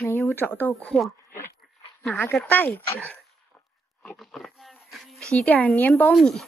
没有找到筐，拿个袋子，皮垫粘苞米，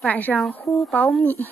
晚上烀苞米。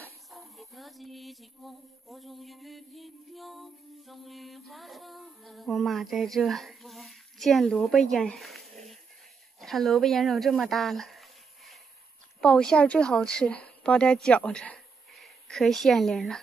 我妈在这捡萝卜缨，看萝卜缨都这么大了，包馅最好吃，包点饺子可鲜灵了。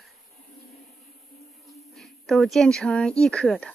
都建成一颗的，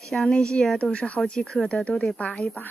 像那些都是好几颗的，都得拔一拔。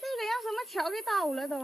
这个让什么桥给倒了都？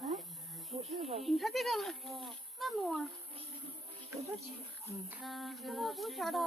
哎，不是吧？你看这个那么。不是钱，嗯，我不晓得，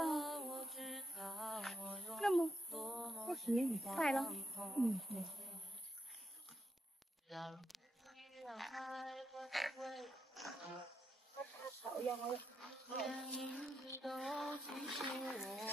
那么不行，坏了，嗯。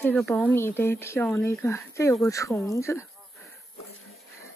这个苞米得挑那个，这有个虫子，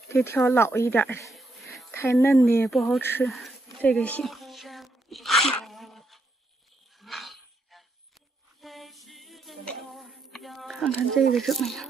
得挑老一点的，太嫩的不好吃，这个行。看看这个怎么样？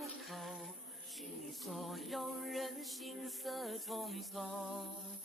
这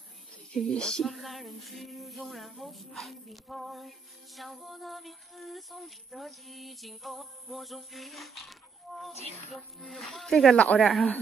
这个老点啊。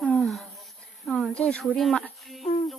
嗯嗯，这出的满。嗯。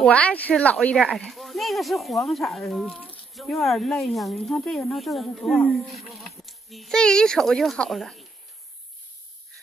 我爱吃老一点的。那个是黄色的。有点嫩呀，你看这个，那这个是多少？这个一瞅就好了，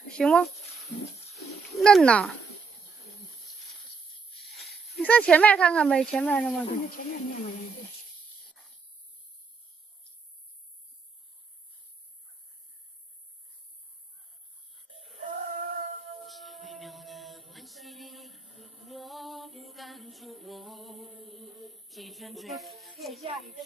行不？嫩呐！你上前面看看呗，前面那么多。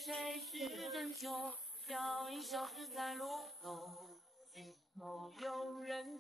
谁是真凶？脚印消失在路口，尽头有人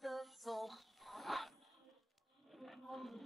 的走。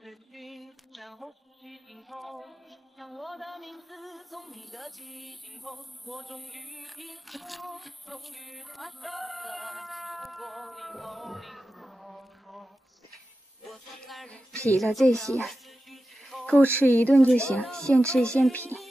追寻，然后去尽头。将我的名字从你的记忆中，我终于听懂，终于发现了。劈了这些，够吃一顿就行，现吃现劈。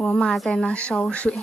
我妈在那烧水，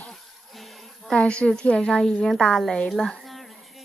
但是天上已经打雷了，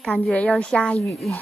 感觉要下雨。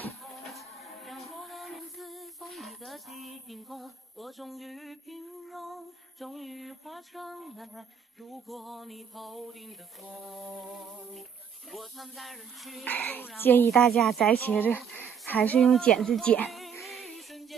建议大家摘茄子还是用剪子剪，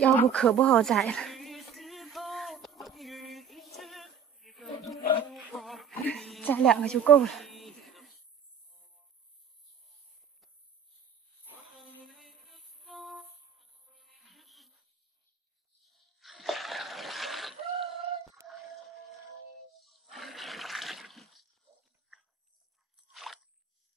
要不可不好摘了。两个就够了。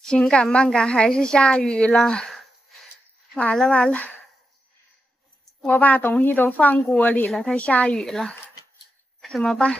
紧赶慢赶，还是下雨了。完了完了。我把东西都放锅里了，它下雨了，怎么办？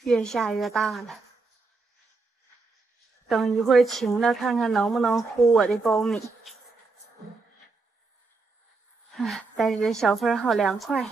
越下越大了。等一会儿晴了，看看能不能烀我的苞米。哎，但是这小风好凉快。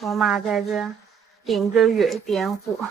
我妈在这。顶着雨点火，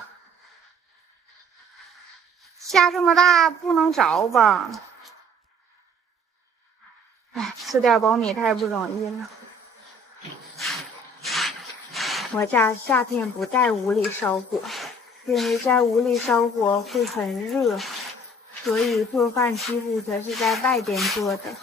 下这么大不能着吧？哎，吃点苞米太不容易了。我家夏天不在屋里烧火，因为在屋里烧火会很热，所以做饭几乎全是在外边做的。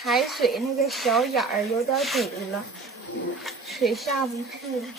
排水那个小眼儿有点堵了，水下不去了。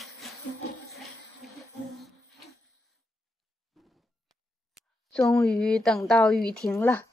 终于等到雨停了，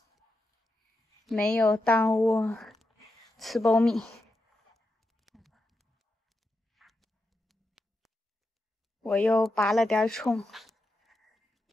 没有耽误吃苞米。我又拔了点葱，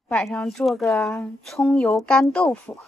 晚上做个葱油干豆腐。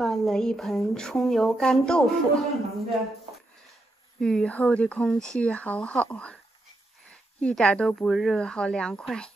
拌了一盆葱油干豆腐。雨后的空气好好啊，一点都不热，好凉快。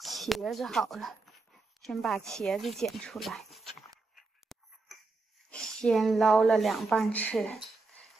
茄子好了，先把茄子剪出来。先捞了两半吃，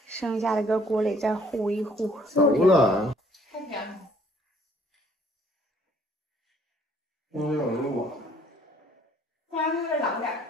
剩下的搁锅里再烀一烀。熟了。太甜了。没有肉啊。花越冷点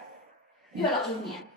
越冷越黏。